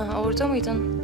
Sen orada mıydın?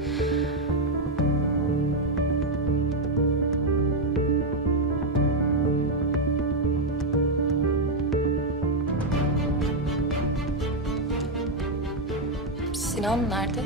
Sinan nerede?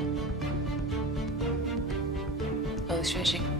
Alışverişe gitti.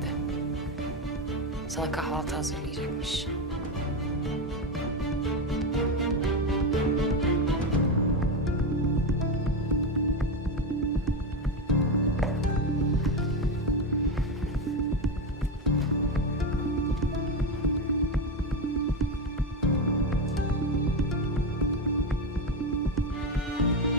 Sana kahvaltı hazırlayacakmış.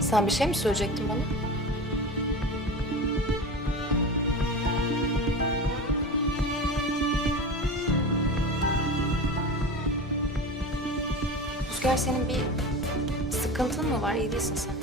Sen bir şey mi söyleyecektin bana? Rüzgar senin bir sıkıntın mı var? İyi değilsin sen.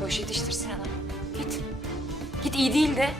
Koş yetiştir Sinan'a. Git. Git iyi değil de.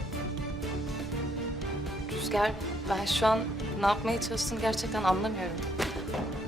Rüzgar ben şu an ne yapmaya çalıştığını gerçekten anlamıyorum.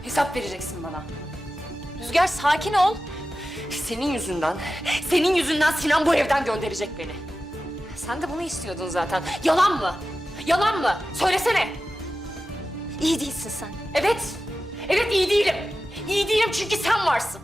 Hesap vereceksin bana. Rüzgar sakin ol. Senin yüzünden, senin yüzünden Sinan bu evden gönderecek beni. Sen de bunu istiyordun zaten. Yalan mı? Yalan mı? Söylesene. İyi değilsin sen. Evet, evet iyi değilim. İyi değilim çünkü sen varsın.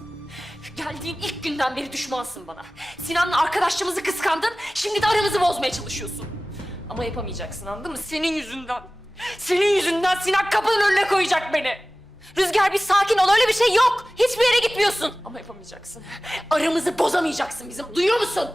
Geldiğin ilk günden beri düşmansın bana. Sinan'la arkadaşlığımızı kıskandın, şimdi de aramızı bozmaya çalışıyorsun. Ama yapamayacaksın anladın mı? Senin yüzünden. Senin yüzünden Sinan kapının önüne koyacak beni. Rüzgar bir sakin ol öyle bir şey yok. Hiçbir yere gitmiyorsun. Ama yapamayacaksın. Aramızı bozamayacaksın bizim. Duyuyor musun?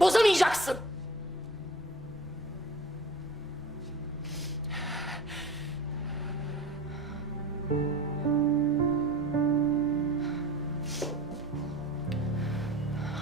Bozamayacaksın.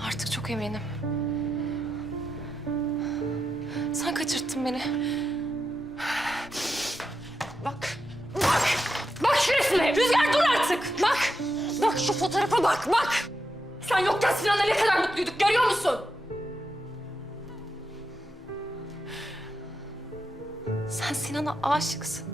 Artık çok eminim. Sen kaçırttın beni. Fotoğrafa bak. Bak. Sen yokken Sinan'la ne kadar mutluyduk görüyor musun? Sen Sinan'a aşıksın.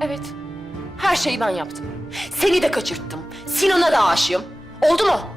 Evet. Her şeyi ben yaptım. Seni de kaçırttım. Sinan'a da aşığım. Oldu mu?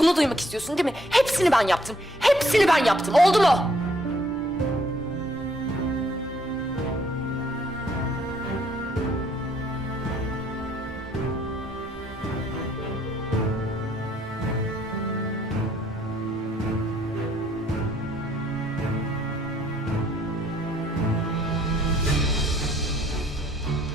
Bunu duymak istiyorsun değil mi? Hepsini ben yaptım. Hepsini ben yaptım. Oldu mu?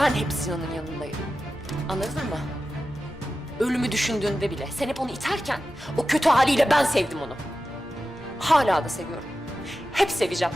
Ben hep Sinan'ın yanındayım. Anladın mı? Ölümü düşündüğünde bile sen hep onu iterken o kötü haliyle ben sevdim onu. Hala da seviyorum. Hep seveceğim.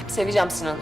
Hep seveceğim Sinan'ı.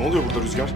Ne oluyor burada Rüzgar?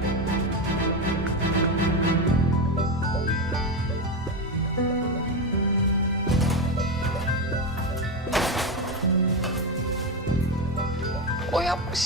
O yapmış.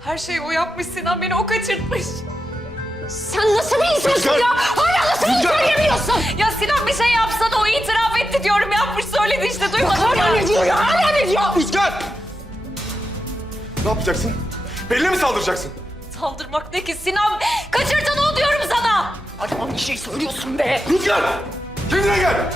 Her şeyi o yapmış. Sinan beni o kaçırtmış. Sen nasıl bir insansın Rüzgar! ya? Hala nasıl bunu Rüzgar! söyleyemiyorsun? Ya Sinan bir şey yapsa da o itiraf etti diyorum. Yapmış söyledi işte duymadın Hala mı? ne diyor ya? Hala ne diyor? Rüzgar! Ne yapacaksın? Pelin'e mi saldıracaksın? kaldırmak ne ki Sinan? Kaçırdın o diyorum sana. Aman bir şey söylüyorsun be. Rüzgar! Kendine gel!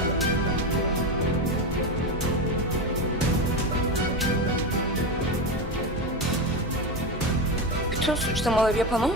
Bütün suçlamaları yapanım.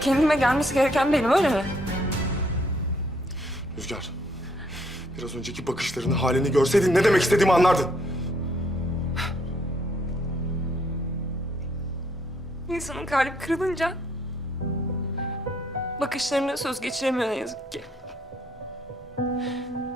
Kendime gelmesi gereken benim öyle mi? Rüzgar, biraz önceki bakışlarını, halini görseydin ne demek istediğimi anlardın. İnsanın kalbi kırılınca bakışlarına söz geçiremiyor ne yazık ki.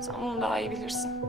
Sen bunu daha iyi bilirsin.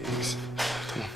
İyi misin? Tamam.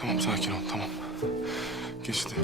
Tamam sakin ol tamam. Geçti.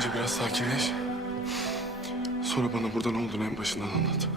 Önce biraz sakinleş. Sonra bana burada ne olduğunu en başından anlat.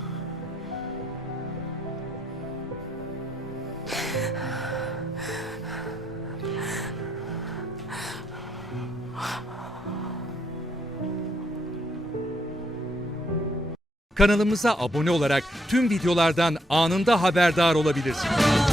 Kanalımıza abone olarak tüm videolardan anında haberdar olabilirsiniz.